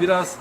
Biraz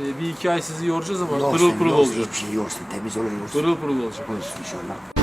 e, bir iki ay sizi yoracağız ama Yorsun, pırıl pırıl yorsun, olacak. Hiçbir şey yorsun. Temiz olur yorsun. Pırıl pırıl olacak. Olsun inşallah.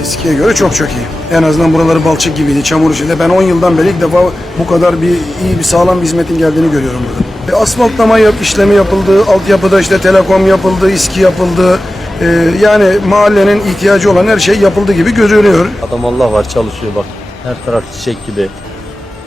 Eskiye göre çok çok iyi. En azından buraları balçık gibiydi, çamur içinde. Ben 10 yıldan beri ilk defa bu kadar bir iyi bir sağlam bir hizmetin geldiğini görüyorum burada. E, asfaltlama yap, işlemi yapıldı, altyapıda işte telekom yapıldı, iski yapıldı. E, yani mahallenin ihtiyacı olan her şey yapıldı gibi görünüyor. Adam Allah var çalışıyor bak. Her taraf çiçek gibi.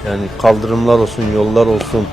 Yani kaldırımlar olsun, yollar olsun.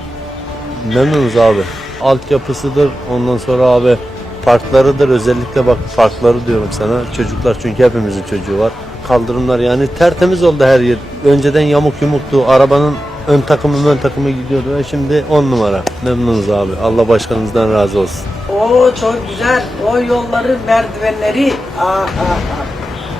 Memnunuz abi. Altyapısıdır. Ondan sonra abi parklarıdır. Özellikle bak parkları diyorum sana. Çocuklar çünkü hepimizin çocuğu var. Kaldırımlar yani tertemiz oldu her yer. Önceden yamuk yumuktu. Arabanın ön takımı ön takımı gidiyordu. E şimdi on numara. Memnunuz abi. Allah başkanımızdan razı olsun. Oo çok güzel. O yolları, merdivenleri. Aa, aa, aa.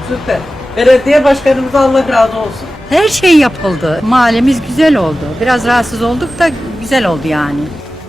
Süper. Belediye başkanımıza Allah razı olsun. Her şey yapıldı. Mahallemiz güzel oldu. Biraz rahatsız olduk da güzel oldu yani.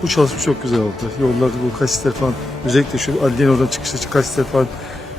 Bu çalışma çok güzel oldu. Yollarda bu kasisler falan özellikle şu Aliye'nin oradan çıkışta kasisler falan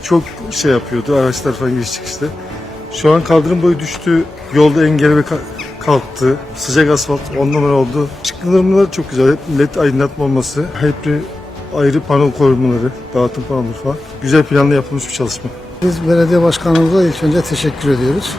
çok şey yapıyordu. Araçlar falan giriş çıkışta. Şu an kaldırım boyu düştü. Yolda engel ve kalktı. Sıcak asfalt on numara oldu. Çıkınlarımlar çok güzel. Hep led aydınlatma olması. Hep ayrı pano korumaları, dağıtım panoları falan. Güzel planlı yapılmış bir çalışma. Biz belediye başkanımıza ilk önce teşekkür ediyoruz.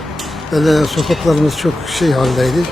Böyle sokaklarımız çok şey haldeydi,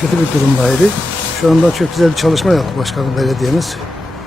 kötü bir durumdaydı. Şu anda çok güzel bir çalışma yaptı başkanım belediyemiz.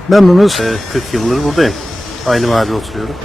Memnunuz. 40 yıldır buradayım. Aynı mahallede oturuyorum.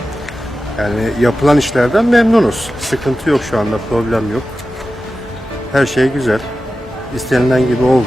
Yani yapılan işlerden memnunuz. Sıkıntı yok şu anda, problem yok. Her şey güzel. İstenilen gibi oldu.